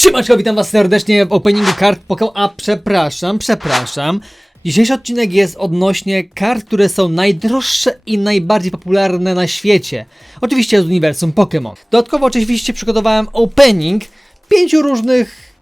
Siemanczko, witam was serdecznie w openingu kart Pokémon, a przepraszam, przepraszam. Dzisiejszy odcinek jest odnośnie kart, które są najdroższe i najbardziej popularne na świecie. Oczywiście z uniwersum Pokémon. Dodatkowo oczywiście przygotowałem opening pięciu różnych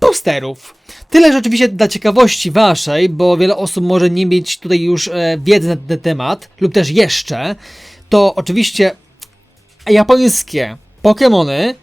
posterów. Tyle, że oczywiście dla ciekawości waszej, bo wiele osób może nie mieć tutaj już e, wiedzy na ten temat, lub też jeszcze, to oczywiście japońskie Pokémony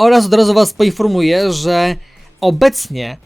oraz od razu was poinformuję, że obecnie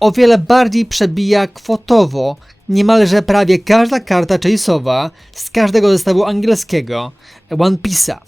o wiele bardziej przebija kwotowo niemalże prawie każda karta chase'owa z każdego zestawu angielskiego One Piece'a.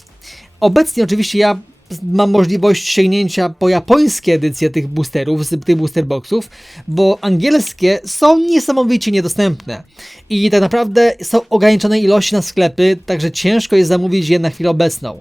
Obecnie oczywiście ja mam możliwość sięgnięcia po japońskie edycje tych boosterów, tych booster boxów, bo angielskie są niesamowicie niedostępne i tak naprawdę są ograniczone ilości na sklepy, także ciężko jest zamówić je na chwilę obecną.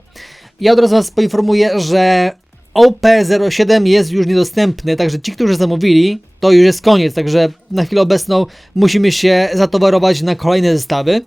Ja od razu Was poinformuję, że OP07 jest już niedostępny, także ci, którzy zamówili, to już jest koniec, także na chwilę obecną musimy się zatowarować na kolejne zestawy.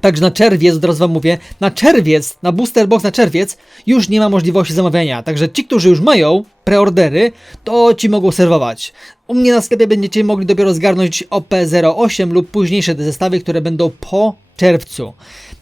Także na czerwiec, od razu wam mówię, na czerwiec, na Booster Box na czerwiec już nie ma możliwości zamawiania. Także ci, którzy już mają preordery, to ci mogą serwować. U mnie na sklepie będziecie mogli dopiero zgarnąć OP08 lub późniejsze te zestawy, które będą po czerwcu.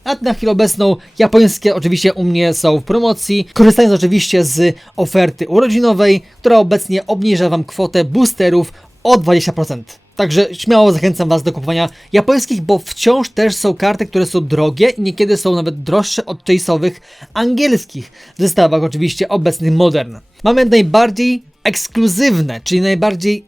A na chwilę obecną japońskie oczywiście u mnie są w promocji, korzystając oczywiście z oferty urodzinowej, która obecnie obniża Wam kwotę boosterów o 20%. Także śmiało zachęcam Was do kupowania japońskich, bo wciąż też są karty, które są drogie i niekiedy są nawet droższe od chase'owych angielskich w zestawach oczywiście obecnych Modern. Mamy najbardziej ekskluzywne, czyli najbardziej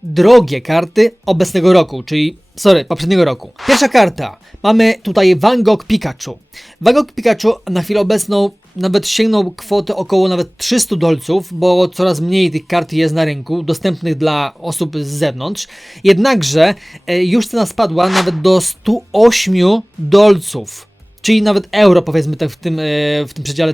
drogie karty obecnego roku, czyli sorry, poprzedniego roku. Pierwsza karta. Mamy tutaj Van Gogh Pikachu. Van Gogh Pikachu na chwilę obecną nawet sięgnął kwotę około nawet 300 dolców, bo coraz mniej tych kart jest na rynku, dostępnych dla osób z zewnątrz. Jednakże e, już cena spadła nawet do 108 dolców czyli nawet euro powiedzmy tak w tym, e, w tym przedziale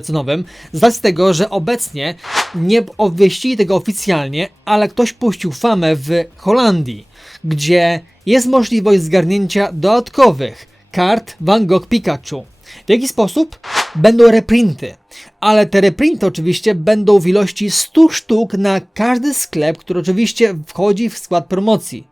cenowym, z racji tego, że obecnie nie obwieścili tego oficjalnie, ale ktoś puścił famę w Holandii, gdzie jest możliwość zgarnięcia dodatkowych kart Van Gogh Pikachu. W jaki sposób? Będą reprinty, ale te reprinty oczywiście będą w ilości 100 sztuk na każdy sklep, który oczywiście wchodzi w skład promocji.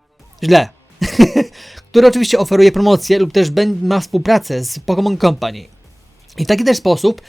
Źle. który oczywiście oferuje promocję lub też ma współpracę z Pokémon Company. I w taki też sposób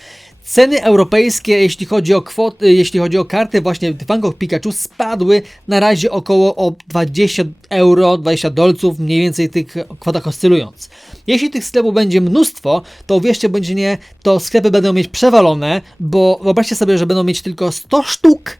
ceny europejskie, jeśli chodzi o kwoty, jeśli chodzi o karty właśnie Van Gogh Pikachu spadły na razie około o 20 euro, 20 dolców, mniej więcej tych kwotach oscylując. Jeśli tych sklepów będzie mnóstwo, to uwierzcie będzie nie, to sklepy będą mieć przewalone, bo wyobraźcie sobie, że będą mieć tylko 100 sztuk,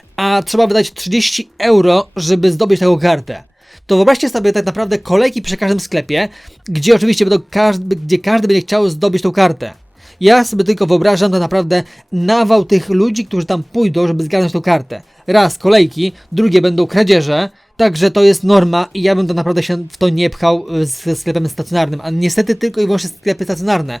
a trzeba wydać 30 euro, żeby zdobyć taką kartę to wyobraźcie sobie tak naprawdę kolejki przy każdym sklepie, gdzie oczywiście będą każdy, gdzie każdy będzie chciał zdobyć tą kartę. Ja sobie tylko wyobrażam tak naprawdę nawał tych ludzi, którzy tam pójdą, żeby zgarnąć tą kartę. Raz kolejki, drugie będą kradzieże, także to jest norma i ja bym to naprawdę się w to nie pchał e, ze sklepem stacjonarnym, a niestety tylko i wyłącznie sklepy stacjonarne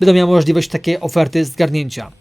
będą miały możliwość takiej oferty zgarnięcia.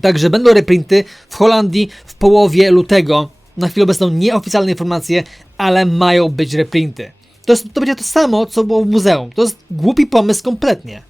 Także będą reprinty w Holandii w połowie lutego na chwilę obecną nieoficjalne informacje, ale mają być reprinty. To, jest, to będzie to samo, co było w muzeum. To jest głupi pomysł kompletnie.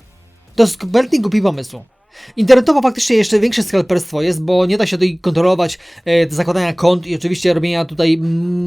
To jest kompletnie głupi pomysł. Internetowo faktycznie jeszcze większe skalperstwo jest, bo nie da się tutaj kontrolować e, zakładania kont i oczywiście robienia tutaj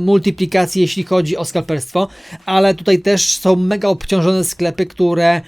multiplikacji, jeśli chodzi o skalperstwo, ale tutaj też są mega obciążone sklepy, które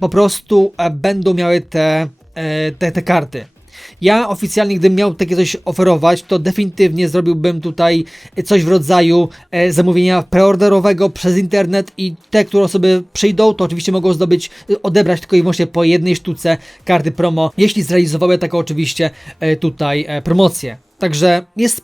po prostu e, będą miały te, e, te, te karty. Ja oficjalnie, gdybym miał takie coś oferować, to definitywnie zrobiłbym tutaj coś w rodzaju e, zamówienia preorderowego przez internet i te, które osoby przyjdą, to oczywiście mogą zdobyć, e, odebrać tylko i wyłącznie po jednej sztuce karty promo, jeśli zrealizowały taką oczywiście e, tutaj e, promocję. Także jest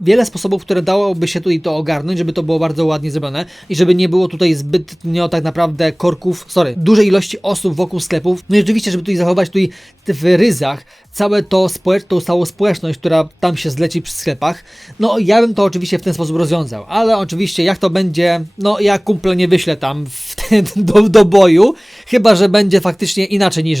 wiele sposobów, które dałoby się tutaj to ogarnąć, żeby to było bardzo ładnie zrobione i żeby nie było tutaj zbytnio tak naprawdę korków, sorry, dużej ilości osób wokół sklepów. No i oczywiście, żeby tutaj zachować tutaj w ryzach całe to społecz tą całą społeczność, która tam się zleci przy sklepach. No ja bym to oczywiście w ten sposób rozwiązał, ale oczywiście jak to będzie, no ja kumple nie wyślę tam w ten, do, do boju, chyba, że będzie faktycznie inaczej niż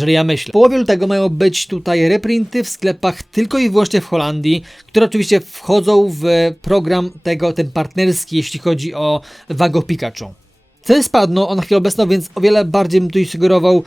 ja myślę. W połowie lutego mają być tutaj reprinty w sklepach tylko i wyłącznie w Holandii, które oczywiście wchodzą w program tego, ten partnerski, jeśli chodzi o Wago Pikachu. Ceny spadną, on na chwilę obecną, więc o wiele bardziej bym tu sugerował,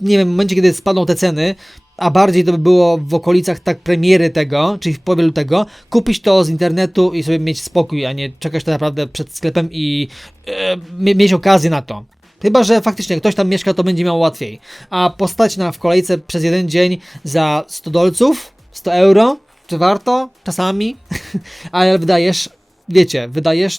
nie wiem, w momencie kiedy spadną te ceny, a bardziej to by było w okolicach tak premiery tego, czyli w połowie lutego, kupić to z internetu i sobie mieć spokój, a nie czekać tak naprawdę przed sklepem i e, mie- mieć okazję na to. Chyba, że faktycznie ktoś tam mieszka, to będzie miał łatwiej. A postać na w kolejce przez jeden dzień za 100 dolców, 100 euro, czy warto? Czasami, ale wydajesz, wiecie, wydajesz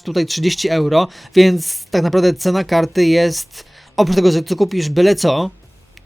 tutaj 30 euro, więc tak naprawdę cena karty jest, oprócz tego, że ty kupisz byle co,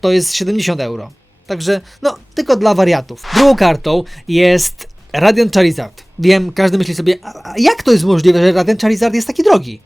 to jest 70 euro. Także, no, tylko dla wariatów. Drugą kartą jest Radiant Charizard. Wiem, każdy myśli sobie, a jak to jest możliwe, że Radiant Charizard jest taki drogi?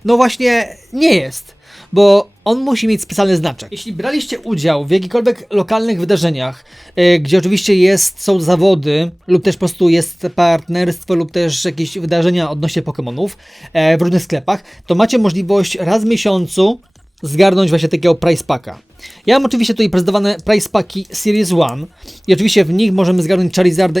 No właśnie, nie jest, bo on musi mieć specjalny znaczek. Jeśli braliście udział w jakichkolwiek lokalnych wydarzeniach, e, gdzie oczywiście jest, są zawody, lub też po prostu jest partnerstwo, lub też jakieś wydarzenia odnośnie Pokémonów e, w różnych sklepach, to macie możliwość raz w miesiącu zgarnąć właśnie takiego price packa. Ja mam oczywiście tutaj prezentowane price packi Series 1 i oczywiście w nich możemy zgarnąć Charizarda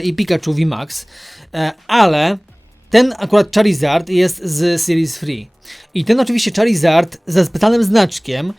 i Pikachu VMAX, e, ale ten akurat Charizard jest z Series Free. I ten oczywiście Charizard ze specjalnym znaczkiem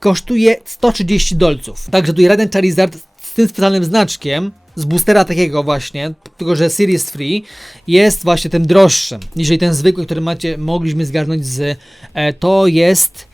kosztuje 130 dolców. Także tutaj jeden Charizard z tym specjalnym znaczkiem, z boostera takiego właśnie, tylko że Series Free, jest właśnie tym droższym, niżeli ten zwykły, który macie, mogliśmy zgarnąć z, e, to jest,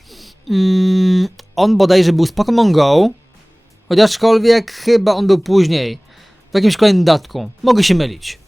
mm, on bodajże był z Pokémon Go, chociażkolwiek chyba on był później, w jakimś kolejnym dodatku, mogę się mylić.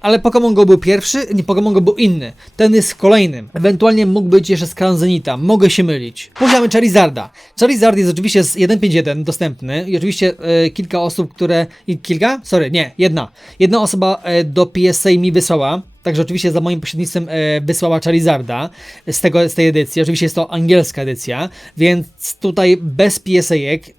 Ale Pokémon Go był pierwszy, nie Pokémon Go był inny. Ten jest kolejnym. Ewentualnie mógł być jeszcze z. Mogę się mylić. Mamy Charizarda. Charizard jest oczywiście z 1.5.1 dostępny i oczywiście e, kilka osób, które... I kilka? Sorry, nie, jedna. Jedna osoba e, do PSA mi wysłała. Także oczywiście za moim pośrednictwem e, wysłała Charizarda z, tego, z tej edycji. Oczywiście jest to angielska edycja, więc tutaj bez PSA-ek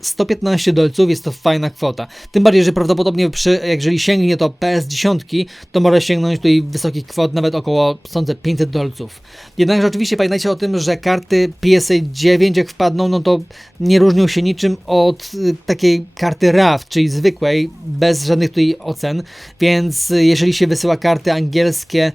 115 dolców jest to fajna kwota. Tym bardziej, że prawdopodobnie przy, jeżeli sięgnie to PS10, to może sięgnąć tutaj wysokich kwot, nawet około, sądzę, 500 dolców. Jednakże oczywiście pamiętajcie o tym, że karty PSA 9 jak wpadną, no to nie różnią się niczym od y, takiej karty RAF, czyli zwykłej, bez żadnych tutaj ocen, więc y, jeżeli się wysyła karty angielskie,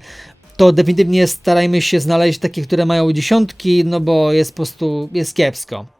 to definitywnie starajmy się znaleźć takie, które mają dziesiątki, no bo jest po prostu, jest kiepsko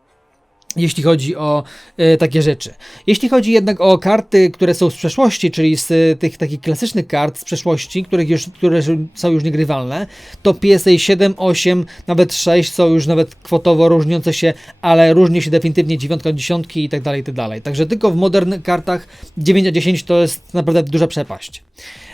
jeśli chodzi o e, takie rzeczy. Jeśli chodzi jednak o karty, które są z przeszłości, czyli z tych takich klasycznych kart z przeszłości, których już, które są już niegrywalne, to PSA 7, 8, nawet 6 są już nawet kwotowo różniące się, ale różni się definitywnie 9 od 10 i tak dalej, i tak dalej. Także tylko w modernych kartach 9 a 10 to jest naprawdę duża przepaść.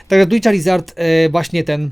Także tu Charizard e, właśnie ten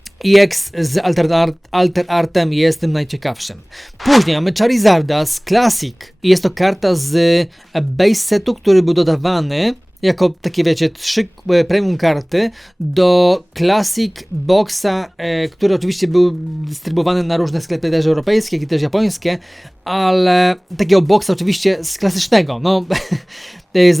EX z Alter, Art, Alter Artem jest tym najciekawszym. Później mamy Charizarda z Classic. Jest to karta z base setu, który był dodawany jako takie wiecie, trzy e, premium karty do Classic Boxa, e, który oczywiście był dystrybuowany na różne sklepy też europejskie, jak i też japońskie, ale takiego boxa oczywiście z klasycznego, no jest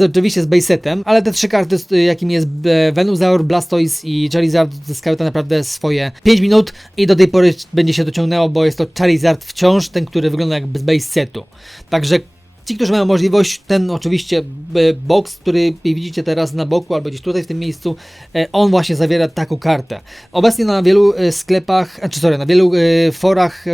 oczywiście z basesetem, ale te trzy karty, jakim jest e, Venusaur, Blastoise i Charizard zyskały tak naprawdę swoje 5 minut i do tej pory będzie się to ciągnęło, bo jest to Charizard wciąż ten, który wygląda jak z base setu. Także Ci, którzy mają możliwość, ten oczywiście e, box, który widzicie teraz na boku albo gdzieś tutaj w tym miejscu, e, on właśnie zawiera taką kartę. Obecnie na wielu e, sklepach, czy sorry, na wielu forach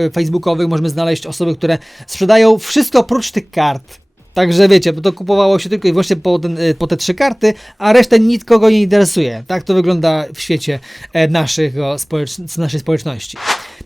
facebookowych możemy znaleźć osoby, które sprzedają wszystko oprócz tych kart. Także wiecie, bo to kupowało się tylko i wyłącznie po, ten, y, po te trzy karty, a resztę nikogo nie interesuje. Tak to wygląda w świecie e, naszego społecz- naszej społeczności.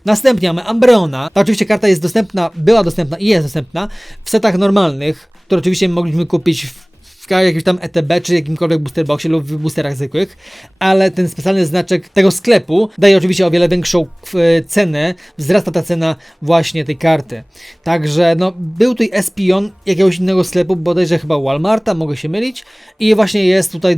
Następnie mamy Ambreona. Ta oczywiście karta jest dostępna, była dostępna i jest dostępna w setach normalnych, które oczywiście mogliśmy kupić w w jakimś tam ETB czy jakimkolwiek booster boxie lub w boosterach zwykłych, ale ten specjalny znaczek tego sklepu daje oczywiście o wiele większą e, cenę, wzrasta ta cena właśnie tej karty. Także no, był tutaj Espion jakiegoś innego sklepu, bodajże chyba Walmarta, mogę się mylić, i właśnie jest tutaj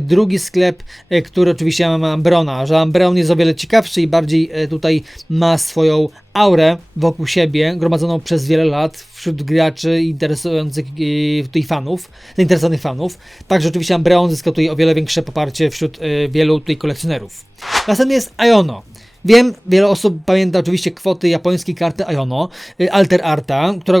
drugi sklep, e, który oczywiście ma Ambrona, że Ambron jest o wiele ciekawszy i bardziej e, tutaj ma swoją aurę wokół siebie, gromadzoną przez wiele lat wśród graczy interesujących e, tutaj fanów, zainteresowanych fanów. Także oczywiście Ambreon zyskał tutaj o wiele większe poparcie wśród e, wielu tutaj kolekcjonerów. Następnie jest Iono. Wiem, wiele osób pamięta oczywiście kwoty japońskiej karty Iono, y, Alter Arta, która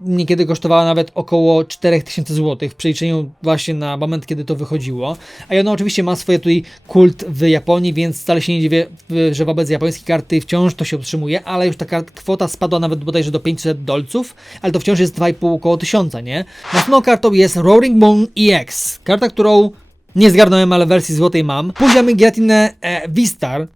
niekiedy kosztowała nawet około 4000 zł w przeliczeniu właśnie na moment, kiedy to wychodziło. Iono oczywiście ma swoje tutaj kult w Japonii, więc wcale się nie dziwię, że wobec japońskiej karty wciąż to się utrzymuje, ale już taka kwota spadła nawet bodajże do 500 dolców, ale to wciąż jest 2,5 około 1000, nie? Następną kartą jest Roaring Moon EX, karta, którą nie zgarnąłem, ale wersji złotej mam. Później mamy Giratinę e, Vistar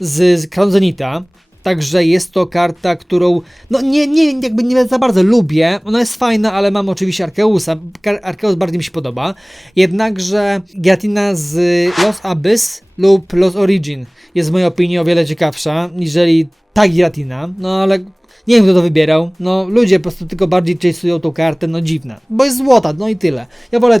z, z Zenita. Także jest to karta, którą no nie, nie, jakby nie za bardzo lubię. Ona jest fajna, ale mam oczywiście Arkeusa. Arkeus bardziej mi się podoba. Jednakże Giratina z Los Abyss lub Los Origin jest w mojej opinii o wiele ciekawsza, niżeli ta Giratina. No ale nie wiem, kto to wybierał. No, ludzie po prostu tylko bardziej chase'ują tą kartę, no dziwne. Bo jest złota, no i tyle. Ja wolę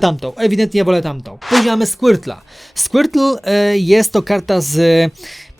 tamtą, ewidentnie ja wolę tamtą. Później mamy Squirtla. Squirtle e, jest to karta z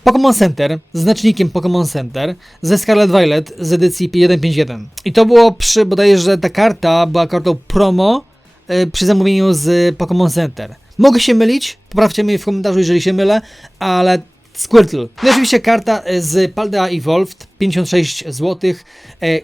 Pokémon Center, z znacznikiem Pokémon Center, ze Scarlet Violet z edycji 151. I to było przy, bodajże ta karta była kartą promo e, przy zamówieniu z Pokémon Center. Mogę się mylić, poprawcie mnie w komentarzu, jeżeli się mylę, ale Squirtle. No oczywiście karta e, z Paldea Evolved, 56 zł.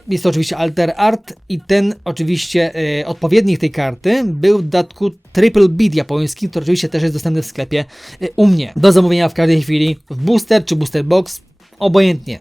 Jest to oczywiście Alter Art i ten oczywiście e, odpowiednik tej karty był w dodatku Triple Beat japoński, który oczywiście też jest dostępny w sklepie e, u mnie. Do zamówienia w każdej chwili w booster czy booster box, obojętnie.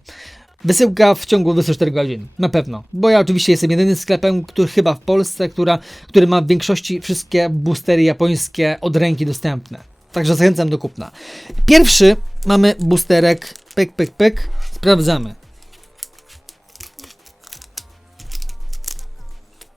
Wysyłka w ciągu 24 godzin, na pewno. Bo ja oczywiście jestem jedynym sklepem, który chyba w Polsce, która, który ma w większości wszystkie boostery japońskie od ręki dostępne. Także zachęcam do kupna. Pierwszy mamy boosterek, pyk, pyk, pyk, sprawdzamy.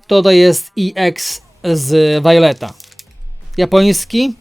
To to jest EX z Violeta. Japoński.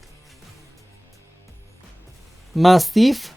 Mastiff.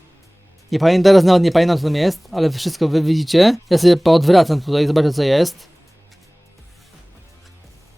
Nie pamiętam teraz nawet nie pamiętam co tam jest, ale wszystko wy widzicie. Ja sobie poodwracam tutaj, zobaczę co jest.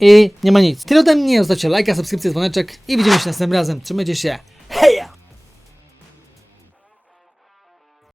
I nie ma nic. Tyle ode mnie, zostawcie lajka, subskrypcję, dzwoneczek i widzimy się następnym razem. Trzymajcie się. Hey,